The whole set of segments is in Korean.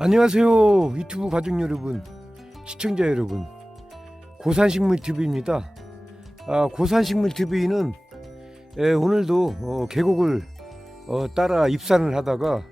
안녕하세요 유튜브 가족 여러분 시청자 여러분. 고산식물 TV입니다. 아, 고산식물 TV는 에, 오늘도 어, 계곡을 어, 따라 입산을 하다가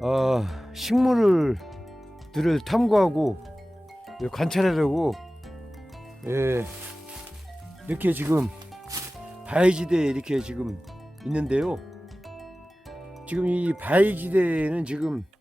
어, 식물을 들을 탐구하고 예, 관찰하려고 예, 이렇게 지금 바위지대에 이렇게 지금 있는데요. 지금 이 바위지대에는 지금 아,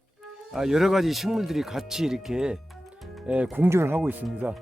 여러 가지 식물들이 같이 이렇게 에, 공존을 하고 있습니다.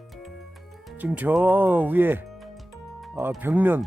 지금 저 위에 아, 벽면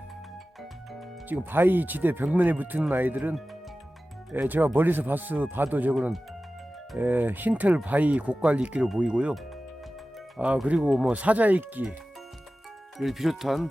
지금 바위 지대 벽면에 붙은 아이들은 에, 제가 멀리서 봤어 봐도 저거는 에, 흰털 바위 곡갈이끼로 보이고요. 아 그리고 뭐 사자이끼를 비롯한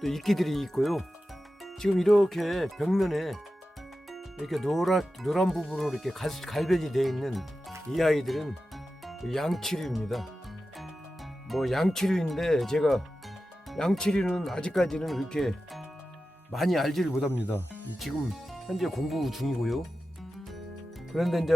또 이끼들이 있고요. 지금 이렇게 벽면에 이렇게 노란 노란 부분으로 이렇게 갈, 갈변이 되어 있는 이 아이들은 양치류입니다. 뭐 양치류인데 제가 양치류는 아직까지는 그렇게 많이 알지를 못합니다. 지금 현재 공부 중이고요. 그런데 이제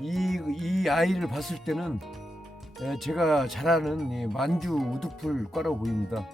이, 이 아이를 봤을 때는 예, 제가 잘 아는 이 만주 우두풀 과라고 보입니다.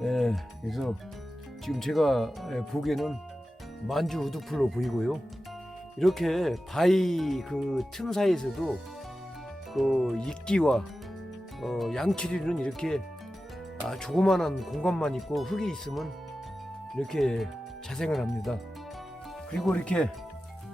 예, 그래서 지금 제가 예, 보기에는 만주 우두풀로 보이고요. 이렇게 바위 그 틈 사이에서도 그 이끼와 어, 양치리는 이렇게 아, 조그만한 공간만 있고 흙이 있으면 이렇게 자생을 합니다. 그리고 이렇게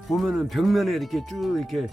보면은 벽면에 이렇게 쭉 이렇게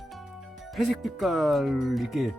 회색 빛깔 이렇게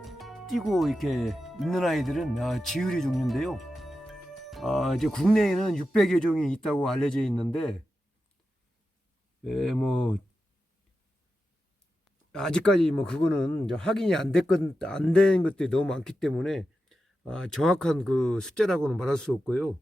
띄고 이렇게 있는 아이들은 아, 지유리 종류인데요. 아, 이제 국내에는 600여 종이 있다고 알려져 있는데 예, 뭐 아직까지 뭐 그거는 확인이 안 됐건 안 된 것들이 너무 많기 때문에 아, 정확한 그 숫자라고는 말할 수 없고요.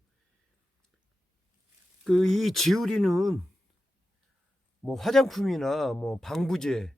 그 이 지우리는 뭐 화장품이나 뭐 방부제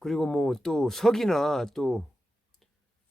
그리고 뭐 또 석이나 또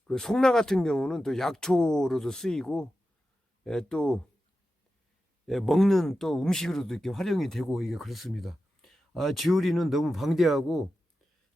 그 송나 같은 경우는 또 약초로도 쓰이고 예, 또 예, 먹는 또 음식으로도 이렇게 활용이 되고 이게 그렇습니다. 아, 지우리는 너무 방대하고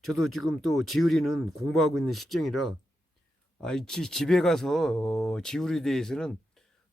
저도 지금 또 지우리는 공부하고 있는 시점이라 아, 이 지- 집에 가서 어, 지우리에 대해서는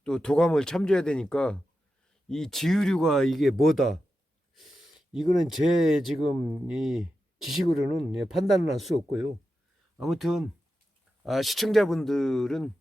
또 도감을 참조해야 되니까 이 지우류가 이게 뭐다. 이거는 제 지금 이 지식으로는 예, 판단을 할 수 없고요. 아무튼 아, 시청자분들은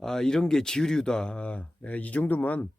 아, 이런 게 지우류다. 예, 이 정도만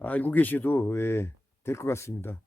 알고 계셔도 예, 될 것 같습니다.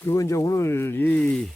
그리고 이제 오늘 이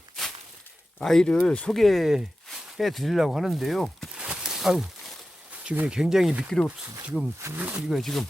아이를 소개해 드리려고 하는데요. 아유, 지금 굉장히 미끄럽, 지금, 이거 지금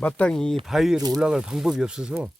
마땅히 바위 위로 올라갈 방법이 없어서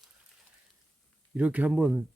이렇게 한번,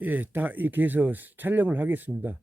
예, 딱 이렇게 해서 촬영을 하겠습니다.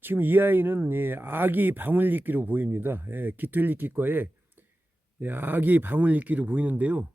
지금 이 아이는 예, 아기 방울리끼로 보입니다. 예, 깃털리끼과의 예, 아기 방울리끼로 보이는데요.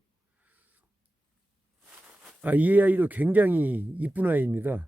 아, 이 아이도 굉장히 이쁜 아이입니다.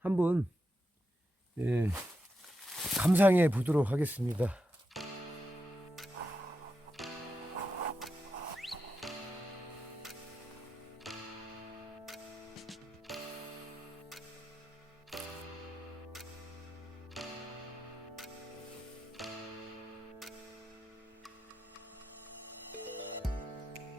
한번 예, 감상해 보도록 하겠습니다.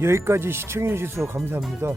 여기까지 시청해 주셔서 감사합니다.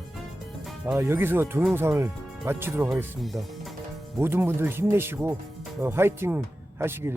아, 여기서 동영상을 마치도록 하겠습니다. 모든 분들 힘내시고 어, 화이팅 하시길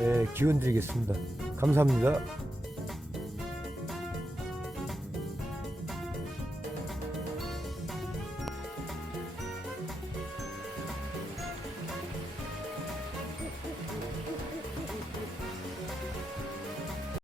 예, 기원 드리겠습니다. 감사합니다.